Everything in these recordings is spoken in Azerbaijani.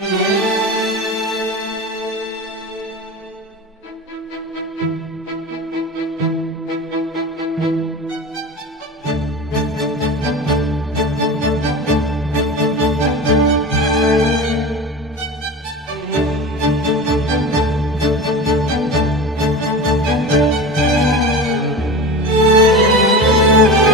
Yeah.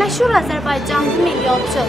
Məşhur Azərbaycanlı milyonçu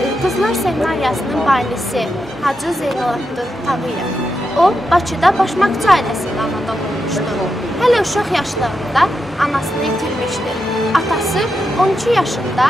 e, Qızlar Seminariyasının banisi Hacı Zeynalabdin Tağıyev. O, Bakıda başmaqçı ailəsində anadan olmuşdur. Hələ uşaq yaşlarında anasını itirmişdir. Atası 12 yaşında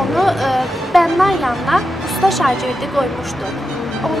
onu e, Bənna yanına usta şagirdi qoymuşdur.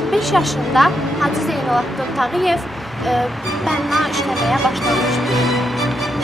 15 yaşında Hacı Zeynalabdin Tağıyev e, Bənna işləməyə başlamışdır.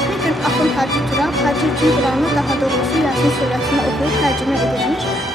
Bir gün Axund Hacı Turan Hacı üçün Quranı daha doğrusu Yasin surəsini oxuyub.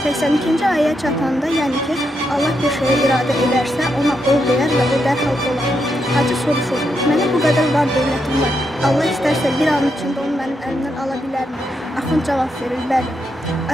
82-ci ayəyə çatanda, yəni ki, Allah bir şeyə iradə edərsə, ona ol deyər və o dərhal olar. Hacı soruşur, mənə bu qədər var dövlətim var. Allah istərsə bir an içində onu mənim əlimdən ala bilərmi? Axund cavab verir, bəli.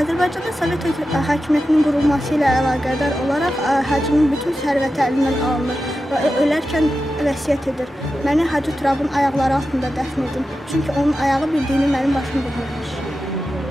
Azərbaycanda Sovet hakimiyyətinin qurulması ilə əlaqədar olaraq Hacının bütün sərvəti əlindən alınır və ölərkən vəsiyyət edir. Məni Hacı Turabın ayaqları altında dəfn edin. Çünki onun ayağı bildiyini mənim başım bilmirmiş.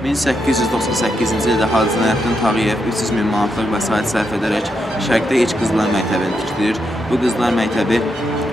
1898-ci ildə Hacı Zeynəddin Tağıyev 300 min manatlıq vəsait sərf edərək Şərqdə ilk qızlar məktəbini tikdirir. Bu qızlar məktəbi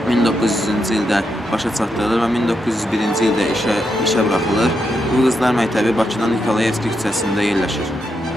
1900-cü ildə başa çatdırılır və 1901-ci ildə işə, işə buraxılır. Bu qızlar məktəbi Bakıdan Nikolayevski küçəsində yerləşir.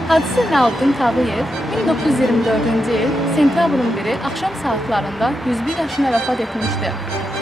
Hadisə Zeynalabdin Tağıyev 1924-cü il sentyabrın 1-i axşam saatlarında 101 yaşına vəfat etmişdi.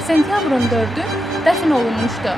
Sentyabrın 4-ü dəfn olunmuşdu.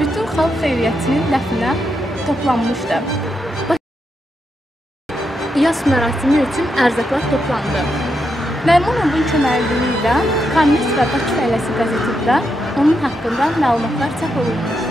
Bütün xalq xeyriyyətinin dəfninə toplanmışdı. İyas mərasimi üçün ərzaqlar toplandı. Məmunovun köməkliyi ilə Kommunist və Bakı Fəhləsi qəzetində onun haqqında məlumatlar çap olunmuşdu.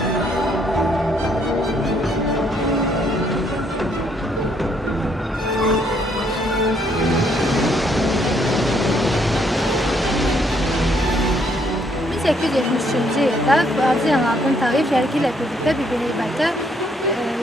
...1873-cü ildə Hacı Zeynalabdin Tağıyev şəriki ilə birlikdə Bibi-Heybətə e,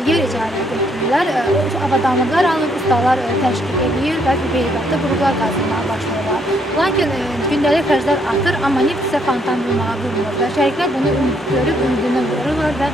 yer icarəyə götürürlər. E, Avadanlıqlar alıb, ustalar e, təşkil edir və Bibi-Heybətdə quruqlar qazılmağa başlayırlar. Lakin e, gündəlik xərclər artır, amma neft isə fontan vurmağa vurmur və şəriklər bunu ümid görüb ümidinə vururlar və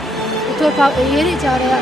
torpaq yeri icarəyə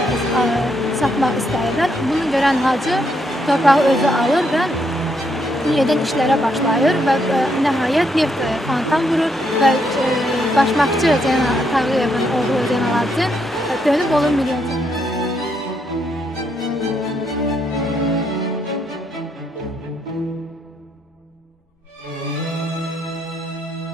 satmaq istəyirlər. Bunu görən Hacı torpağı özü alır və yenidən işlərə başlayır və nəhayət neft fontan vurur və başmaqçı Zeynal Tağıyevin oğlu Zeynalabdin ə, dönüb olur milyonçu.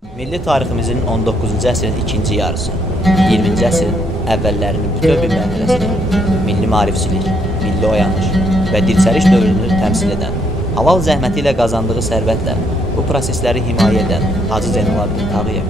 Milli tariximizin 19-cu əsrin ikinci yarısı, 20-ci əsrin əvvəllərinin bütöv bir mərhələsini milli maarifçilik, milli oyanış və dirçəliş dövrünü təmsil edən, halal zəhməti ilə qazandığı sərvətlə bu prosesləri himayə edən Hacı Zeynalabdin Tağıyev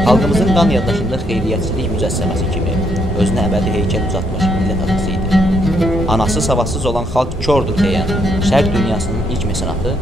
xalqımızın qan yaddaşında xeyriyyətçilik mücəssəməsi kimi özünə əbədi heykəl uzatmış millət atası idi. Anası savadsız olan xalq kördür deyən şərq dünyasının ilk mesenatı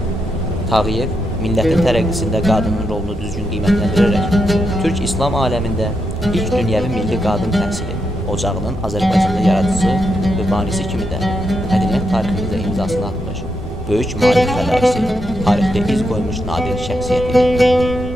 Tağıyev millətin tərəqqisində qadının rolunu düzgün qiymətləndirərək Türk İslam aləmində ilk dünyəvi milli qadın təhsili ocağının Azərbaycanda yaradıcısı və banisi kimi də mədəniyyət tariximizdə imzasını atmış böyük maarif fədarisi, tarixdə iz qoymuş nadir şəxsiyyət idi.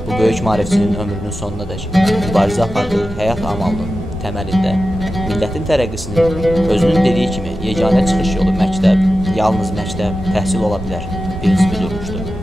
Bu böyük maarifçinin ömrünün sonuna dək mübarizə apardığı həyat amalının təməlində millətin tərəqqisinin özünün dediyi kimi yeganə çıxış yolu məktəb, yalnız məktəb, təhsil ola bilər prinsipi durmuşdur.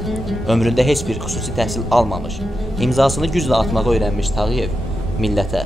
Ömründə heç bir xüsusi təhsil almamış, imzasını güclə atmağı öyrənmiş Tağıyev millətə,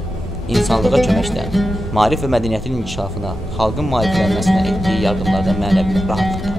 insanlığa köməklə, maarif və mədəniyyətin inkişafına, xalqın maariflənməsinə etdiyi yardımlardan mənəvi rahatlıq